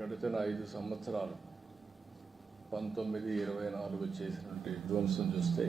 గడిచిన ఐదు సంవత్సరాలు పంతొమ్మిది ఇరవై నాలుగు చేసినటువంటి విధ్వంసం చూస్తే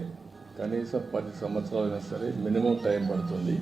కనీసం పది సంవత్సరాలైనా సరే మినిమం టైం పడుతుంది.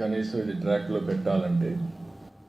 కనీసం ఇది ట్రాక్లో పెట్టాలంటే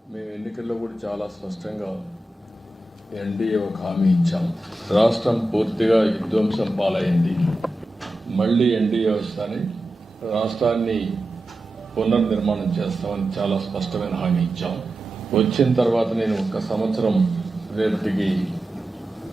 మేము ఎన్నికల్లో కూడా చాలా స్పష్టంగా ఎన్డీఏ ఒక హామీ ఇచ్చాం. రాష్ట్రం పూర్తిగా విధ్వంసం పాలైంది. మళ్ళీ ఎన్డీఏ వస్తాని రాష్ట్రాన్ని పునర్నిర్మాణం చేస్తామని చాలా స్పష్టమైన హామీ ఇచ్చాం. వచ్చిన తర్వాత నేను ఒక సంవత్సరం రేపటికి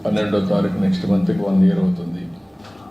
పన్నెండో తారీఖు నెక్స్ట్ మంత్కి వన్ ఇయర్ అవుతుంది.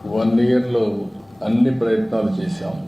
వన్ ఇయర్లో అన్ని ప్రయత్నాలు చేశాం.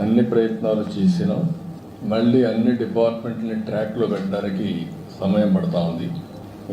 అన్ని ప్రయత్నాలు చేసినాం మళ్ళీ అన్ని డిపార్ట్మెంట్ని ట్రాక్లో పెట్టడానికి సమయం పడతా ఉంది.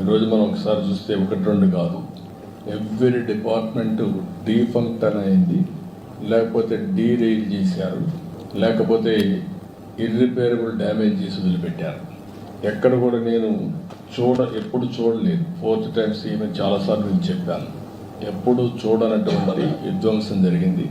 ఈరోజు మనం ఒకసారి చూస్తే ఒకటి రెండు కాదు. ఎవ్రీ డిపార్ట్మెంట్ డీఫంక్ట్ అయింది. లేకపోతే డీరైల్ చేశారు. లేకపోతే ఇర్రిపేరబుల్ డ్యామేజ్ చేసి వదిలిపెట్టారు. ఎక్కడ కూడా నేను చూడ ఎప్పుడు చూడలేదు. ఫోర్త్ టైమ్స్ ఈమె చాలాసార్లు నేను చెప్పాను. ఎప్పుడు చూడనటువంటి విధ్వంసం జరిగింది.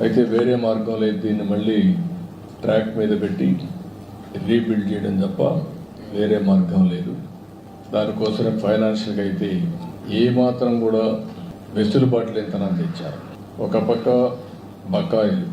అయితే వేరే మార్గం లేదు దీన్ని మళ్ళీ ట్రాక్ మీద పెట్టి రీబిల్డ్ చేయడం తప్ప వేరే మార్గం లేదు. దానికోసమే ఫైనాన్షియల్గా అయితే ఏమాత్రం కూడా వెసులుబాటు లేనితనాన్ని తెచ్చారు. ఒక పక్క బకాయిలు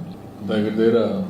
దగ్గర దగ్గర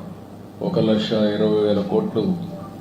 ఒక లక్ష ఇరవై వేల కోట్లు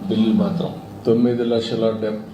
బిల్లు మాత్రం. తొమ్మిది లక్షల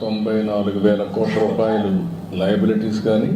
తొంభై నాలుగు వేల కోట్ల రూపాయలు లయబిలిటీస్ కానీ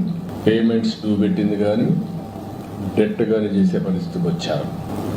పేమెంట్స్ డ్యూ పెట్టింది కానీ డెట్ కానీ చేసే పరిస్థితికి వచ్చారు.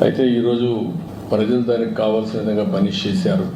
అయితే ఈరోజు ప్రజలు దానికి కావాల్సిన విధంగా పనిష్ చేశారు.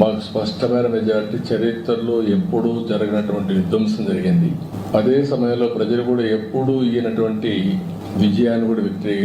మాకు స్పష్టమైన మెజారిటీ చరిత్రలో ఎప్పుడూ జరిగినటువంటి విధ్వంసం జరిగింది. అదే సమయంలో ప్రజలు కూడా ఎప్పుడూ ఈయనటువంటి విజయాన్ని కూడా విక్టరీ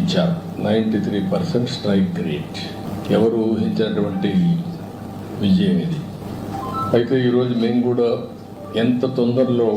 ఇచ్చారు. Ninety three percent strike rate. ఎవరు ఊహించినటువంటి విజయం ఇది? అయితే ఈరోజు మేము కూడా ఎంత తొందరలో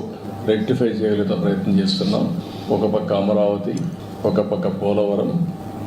రెక్టిఫై చేయగలిగే ప్రయత్నం చేస్తున్నాం. ఒక పక్క అమరావతి ఒక పక్క పోలవరం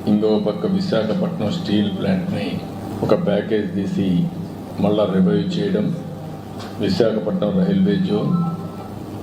ఇంకో పక్క విశాఖపట్నం స్టీల్ ప్లాంట్ని ఒక ప్యాకేజ్ తీసి మళ్ళా రివైవ్ చేయడం విశాఖపట్నం రైల్వే జోన్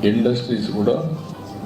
ఇండస్ట్రీస్ కూడా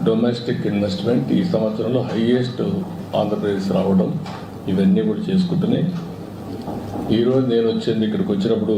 డొమెస్టిక్ ఇన్వెస్ట్మెంట్ ఈ సంవత్సరంలో హైయెస్ట్ ఆంధ్రప్రదేశ్ రావడం ఇవన్నీ కూడా చేసుకుంటున్నాయి ఈరోజు నేను వచ్చింది ఇక్కడికి వచ్చినప్పుడు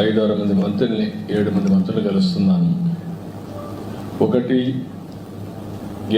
ఐదారు మంది మంత్రుల్ని ఏడు మంది మంత్రులు కలుస్తున్నాను. ఒకటి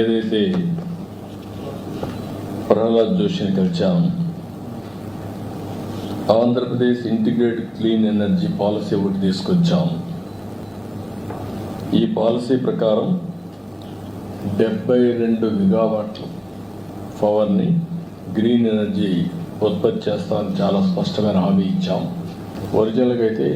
ఏదైతే ప్రహ్లాద్ జోషిని కలిచాము Andhra Pradesh integrated clean energy policy ఒకటి తీసుకొచ్చాము ఈ పాలసీ ప్రకారం డెబ్బై రెండు గిగావాట్ల పవర్ని గ్రీన్ ఎనర్జీ ఉత్పత్తి చేస్తామని చాలా స్పష్టమైన హామీ ఇచ్చాం. ఒరిజినల్గా అయితే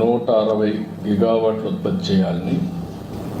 నూట అరవై గిగావాట్లు ఉత్పత్తి చేయాలని.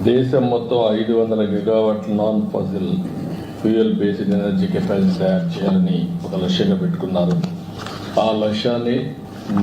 దేశం మొత్తం ఐదు వందల గిగావాట్ల non fossil fuel based energy capacity తయారు చేయాలని ఒక లక్ష్యంగా పెట్టుకున్నారు. ఆ లక్ష్యాన్ని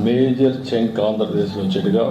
మేజర్ చెంక్ ఆంధ్రప్రదేశ్లో వచ్చేట్టుగా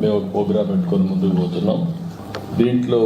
మేము ఒక ప్రోగ్రాం పెట్టుకొని ముందుకు పోతున్నాం. దీంట్లో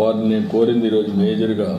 వారిని కోరింది ఈరోజు మేజర్గా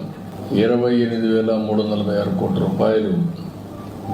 ఇరవై ఎనిమిది వేల మూడు వందల ఆరు కోట్ల రూపాయలు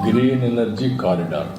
green energy corridor.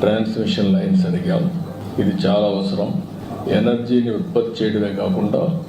Transmission lines అడిగాం. ఇది చాలా అవసరం. ఎనర్జీని ఉత్పత్తి చేయడమే కాకుండా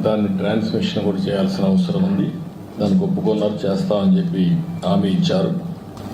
దాన్ని ట్రాన్స్మిషన్ కూడా చేయాల్సిన అవసరం ఉంది. దానికి ఒప్పుకున్నారు చేస్తామని చెప్పి హామీ ఇచ్చారు.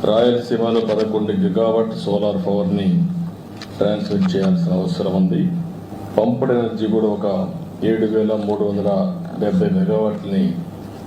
రాయలసీమలో పదకొండు గిగావాట్ సోలార్ పవర్ని ట్రాన్స్మిట్ చేయాల్సిన అవసరం ఉంది. పంపుడు ఎనర్జీ కూడా ఒక ఏడు వేల మూడు వందల డెబ్బై మెగావాట్ని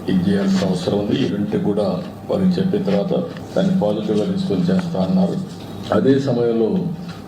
ఇది చేయాల్సిన అవసరం ఉంది. ఈ రెండింటి కూడా వారికి చెప్పిన తర్వాత దాన్ని పాజిటివ్గా తీసుకొని చేస్తా అన్నారు. అదే సమయంలో